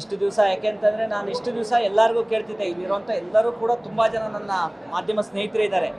ಇಷ್ಟು ದಿವಸ ಯಾಕೆಂತಂದರೆ ನಾನು ಇಷ್ಟು ದಿವಸ ಎಲ್ಲರಿಗೂ ಕೇಳ್ತಿದ್ದೆ ಇಲ್ಲಿರುವಂಥ ಎಲ್ಲರೂ ಕೂಡ ತುಂಬ ಜನ ನನ್ನ ಮಾಧ್ಯಮ ಸ್ನೇಹಿತರೇ ಇದ್ದಾರೆ.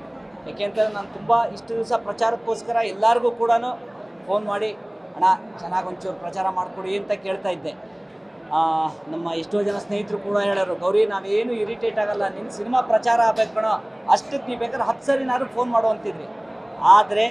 ಯಾಕೆಂತಂದರೆ ನಾನು ತುಂಬ ಇಷ್ಟು ದಿವಸ ಪ್ರಚಾರಕ್ಕೋಸ್ಕರ ಎಲ್ಲರಿಗೂ ಕೂಡ ಫೋನ್ ಮಾಡಿ, ಅಣ್ಣ, ಚೆನ್ನಾಗಿ ಒಂಚೂರು ಪ್ರಚಾರ ಮಾಡಿಕೊಡಿ ಅಂತ ಕೇಳ್ತಾ ಇದ್ದೆ. ನಮ್ಮ ಎಷ್ಟೋ ಜನ ಸ್ನೇಹಿತರು ಕೂಡ ಹೇಳೋರು, ಗೌರಿ ನಾವೇನು ಇರಿಟೇಟ್ ಆಗಲ್ಲ ನಿನ್ನ ಸಿನಿಮಾ ಪ್ರಚಾರ ಆಗ್ಬೇಕು ಕಣೋ ಅಷ್ಟಕ್ಕೆ ನೀವು ಬೇಕಾದ್ರೆ ಹತ್ತು ಸರಿ ನಾನು ಫೋನ್ ಮಾಡು ಅಂತಿದ್ರಿ. ಆದರೆ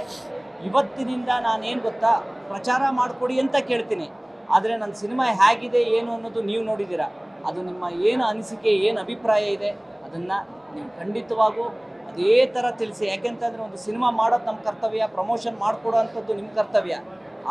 ಇವತ್ತಿನಿಂದ ನಾನೇನು ಗೊತ್ತಾ, ಪ್ರಚಾರ ಮಾಡಿಕೊಡಿ ಅಂತ ಕೇಳ್ತೀನಿ. ಆದರೆ ನನ್ನ ಸಿನಿಮಾ ಹೇಗಿದೆ, ಏನು ಅನ್ನೋದು ನೀವು ನೋಡಿದ್ದೀರಾ? ಅದು ನಿಮ್ಮ ಏನು ಅನಿಸಿಕೆ, ಏನು ಅಭಿಪ್ರಾಯ ಇದೆ, ಅದನ್ನು ನೀವು ಖಂಡಿತವಾಗೂ ಅದೇ ಥರ ತಿಳಿಸಿ. ಯಾಕೆಂತಂದರೆ ಒಂದು ಸಿನಿಮಾ ಮಾಡೋದು ನಮ್ಮ ಕರ್ತವ್ಯ, ಪ್ರಮೋಷನ್ ಮಾಡಿಕೊಡೋವಂಥದ್ದು ನಿಮ್ಮ ಕರ್ತವ್ಯ.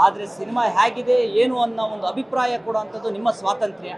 ಆದರೆ ಸಿನಿಮಾ ಹೇಗಿದೆ, ಏನು ಅನ್ನೋ ಒಂದು ಅಭಿಪ್ರಾಯ ಕೊಡೋವಂಥದ್ದು ನಿಮ್ಮ ಸ್ವಾತಂತ್ರ್ಯ.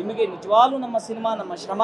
ನಿಮಗೆ ನಿಜವಾಗ್ಲೂ ನಮ್ಮ ಸಿನಿಮಾ, ನಮ್ಮ ಶ್ರಮ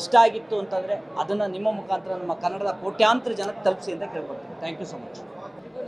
ಇಷ್ಟ ಆಗಿತ್ತು ಅಂತಂದರೆ ಅದನ್ನು ನಿಮ್ಮ ಮುಖಾಂತರ ನಮ್ಮ ಕನ್ನಡದ ಕೋಟ್ಯಾಂತರ ಜನಕ್ಕೆ ತಲುಪಿಸಿ ಅಂತ ಕೇಳ್ಬೋದು ಥ್ಯಾಂಕ್ ಯು ಸೊ ಮಚ್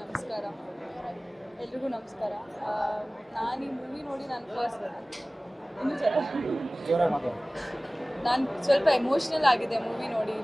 ನಮಸ್ಕಾರ. ಎಲ್ರಿಗೂ ನಮಸ್ಕಾರ. ನಾನು ಈ ಮೂವಿ ನೋಡಿ ನಾನು ಫಸ್ಟ್ ಇನ್ನೂ ಚೆನ್ನಾಗಿ ನಾನು ಸ್ವಲ್ಪ ಎಮೋಷ್ನಲ್ ಆಗಿದೆ ಮೂವಿ ನೋಡಿ.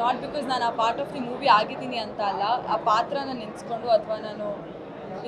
ನಾಟ್ ಬಿಕಾಸ್ ನಾನು ಆ ಪಾರ್ಟ್ ಆಫ್ ದಿ ಮೂವಿ ಆಗಿದ್ದೀನಿ ಅಂತ ಅಲ್ಲ ಆ ಪಾತ್ರನ ನೆನೆಸ್ಕೊಂಡು ಅಥವಾ ನಾನು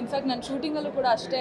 ಇನ್ಫ್ಯಾಕ್ಟ್ ನನ್ನ ಶೂಟಿಂಗಲ್ಲೂ ಕೂಡ ಅಷ್ಟೇ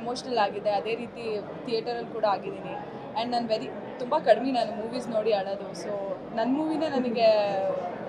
ಎಮೋಷ್ನಲ್ ಆಗಿದೆ. ಅದೇ ರೀತಿ ಥಿಯೇಟರಲ್ಲಿ ಕೂಡ ಆಗಿದ್ದೀನಿ. ಆ್ಯಂಡ್ ನಾನು ವೆರಿ ತುಂಬ ಕಡಿಮೆ ನಾನು ಮೂವೀಸ್ ನೋಡಿ ಆಡೋದು ಸೊ ನನ್ನ ಮೂವಿನೇ ನನಗೆ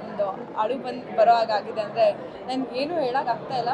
ಒಂದು ಅಳು ಬಂದು ಬರೋ ಹಾಗಾಗಿದೆ ಅಂದರೆ ನನಗೇನು ಏನೂ ಹೇಳೋಕ್ಕಾಗ್ತಾ ಇಲ್ಲ.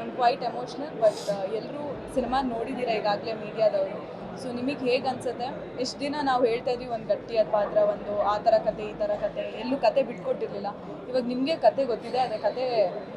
ನಾನು ಕ್ವೈಟ್ ಎಮೋಷ್ನಲ್ ಬಟ್ ಎಲ್ಲರೂ ಸಿನಿಮಾ ನೋಡಿದ್ದೀರಾ ಈಗಾಗಲೇ ಮೀಡಿಯಾದವರು? ಸೊ ನಿಮಗೆ ಹೇಗೆ ಅನ್ಸುತ್ತೆ? ಎಷ್ಟು ದಿನ ನಾವು ಹೇಳ್ತಾ ಇದ್ವಿ, ಒಂದು ಗಟ್ಟಿಯಾದ ಪಾತ್ರ, ಒಂದು ಆ ಥರ ಕತೆ, ಈ ಥರ ಕತೆ, ಎಲ್ಲೂ ಕತೆ ಬಿಟ್ಕೊಟ್ಟಿರಲಿಲ್ಲ. ಇವಾಗ ನಿಮಗೆ ಕತೆ ಗೊತ್ತಿದೆ, ಅದೇ ಕತೆ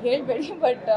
ಹೇಳಬೇಡಿ, ಬಟ್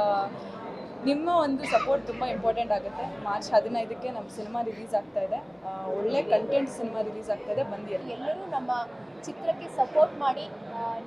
ನಿಮ್ಮ ಒಂದು ಸಪೋರ್ಟ್ ತುಂಬ ಇಂಪಾರ್ಟೆಂಟ್ ಆಗುತ್ತೆ. ಮಾರ್ಚ್ ಹದಿನೈದಕ್ಕೆ ನಮ್ಮ ಸಿನಿಮಾ ರಿಲೀಸ್ ಆಗ್ತಾ ಇದೆ. ಒಳ್ಳೆ ಕಂಟೆಂಟ್ ಸಿನಿಮಾ ರಿಲೀಸ್ ಆಗ್ತಾ ಇದೆ ಬಂದು ಎಲ್ಲರೂ ನಮ್ಮ ಚಿತ್ರಕ್ಕೆ ಸಪೋರ್ಟ್ ಮಾಡಿ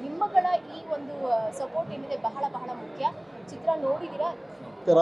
ನಿಮ್ಮಗಳ ಈ ಒಂದು ಸಪೋರ್ಟ್ ಏನಿದೆ, ಬಹಳ ಬಹಳ ಮುಖ್ಯ. ಚಿತ್ರ ನೋಡಿದ್ದೀರಾ ನಮಸ್ಕಾರ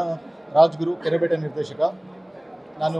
ರಾಜ್ಗುರು ಕೆರೆಬೇಟೆ ನಿರ್ದೇಶಕ. ನಾನು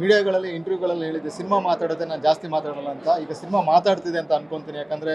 ಮೀಡಿಯಾಗಳಲ್ಲಿ, ಇಂಟರ್ವ್ಯೂಗಳಲ್ಲಿ ಹೇಳಿದ್ದೆ, ಸಿನಿಮಾ ಮಾತಾಡೋದೇ ನಾನು ಜಾಸ್ತಿ ಮಾತಾಡಲ್ಲ ಅಂತ. ಈಗ ಸಿನಿಮಾ ಮಾತಾಡ್ತಿದೆ ಅಂತ ಅನ್ಕೊತೀನಿ. ಯಾಕಂದರೆ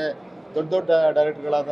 ದೊಡ್ಡ ದೊಡ್ಡ ಡೈರೆಕ್ಟರ್ಗಳಾದ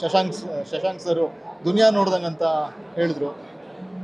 ಶಶಾಂಕ್ ಶಶಾಂಕ್ ಸರು ದುನಿಯಾ ನೋಡ್ದಂಗೆ ಅಂತ ಹೇಳಿದ್ರು.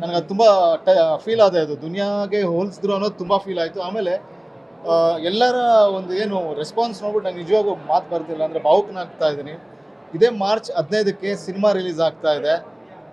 ನನಗೆ ಅದು ತುಂಬ ಟ ಫೀಲ್ ಆದ ಅದು. ದುನಿಯಾಗೆ ಹೋಲಿಸಿದ್ರು ಅನ್ನೋದು ತುಂಬ ಫೀಲ್ ಆಯಿತು. ಆಮೇಲೆ ಎಲ್ಲರ ಒಂದು ಏನು ರೆಸ್ಪಾನ್ಸ್ ನೋಡ್ಬಿಟ್ಟು ನಾನು ನಿಜವಾಗೂ ಮಾತು ಬರ್ತಿಲ್ಲ ಅಂದರೆ ಭಾವುಕನಾಗ್ತಾ ಇದ್ದೀನಿ. ಇದೇ ಮಾರ್ಚ್ ಹದಿನೈದಕ್ಕೆ ಸಿನಿಮಾ ರಿಲೀಸ್ ಆಗ್ತಾ ಇದೆ.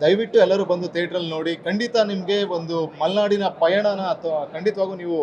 ದಯವಿಟ್ಟು ಎಲ್ಲರೂ ಬಂದು ಥಿಯೇಟ್ರಲ್ಲಿ ನೋಡಿ, ಖಂಡಿತ ನಿಮಗೆ ಒಂದು ಮಲೆನಾಡಿನ ಪಯಣನ ಅಥವಾ ಖಂಡಿತವಾಗೂ ನೀವು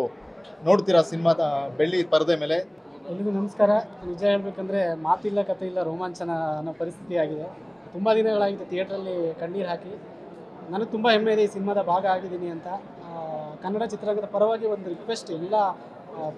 ನೋಡ್ತೀರಾ ಸಿನಿಮಾ ಬೆಳ್ಳಿ ಪರದೆ ಮೇಲೆ? ಎಲ್ರಿಗೂ ನಮಸ್ಕಾರ. ನಿಜ ಹೇಳ್ಬೇಕಂದ್ರೆ ಮಾತಿಲ್ಲ ಕತೆ ಇಲ್ಲ ರೋಮಾಂಚನ ಅನ್ನೋ ಪರಿಸ್ಥಿತಿ ಆಗಿದೆ. ತುಂಬ ದಿನಗಳಾಗಿದೆ ಥಿಯೇಟ್ರಲ್ಲಿ ಕಣ್ಣೀರು ಹಾಕಿ. ನನಗೆ ತುಂಬ ಹೆಮ್ಮೆ ಇದೆ ಈ ಸಿನಿಮಾದ ಭಾಗ ಆಗಿದ್ದೀನಿ ಅಂತ. ಕನ್ನಡ ಚಿತ್ರರಂಗದ ಪರವಾಗಿ ಒಂದು ರಿಕ್ವೆಸ್ಟ್ ಎಲ್ಲ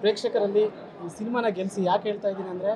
ಪ್ರೇಕ್ಷಕರಲ್ಲಿ ಈ ಸಿನಿಮಾನ ಗೆಲ್ಲಿಸಿ ಯಾಕೆ ಹೇಳ್ತಾ ಇದ್ದೀನಿ ಅಂದರೆ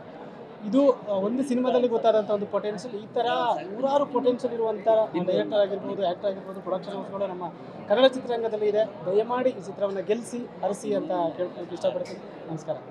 ಇದು ಒಂದು ಸಿನಿಮಾದಲ್ಲಿ ಗೊತ್ತಾದಂಥ ಒಂದು ಪೊಟೆನ್ಷಿಯಲ್ ಈ ತರ ನೂರಾರು ಪೊಟೆನ್ಷಿಯಲ್ ಇರುವಂಥ ಡೈರೆಕ್ಟರ್ ಆಗಿರ್ಬೋದು ಆಕ್ಟರ್ ಆಗಿರ್ಬೋದು ಪ್ರೊಡಕ್ಷನ್ ಹೌಸ್ಗಳು ನಮ್ಮ ಕನ್ನಡ ಚಿತ್ರರಂಗದಲ್ಲಿ ಇದೆ. ದಯಮಾಡಿ ಈ ಚಿತ್ರವನ್ನು ಗೆಲ್ಲಿಸಿ ಹರಿಸಿ ಅಂತ ಕೇಳ್ಕೊಳಕ್ಕೆ ಇಷ್ಟಪಡ್ತೀನಿ. ನಮಸ್ಕಾರ.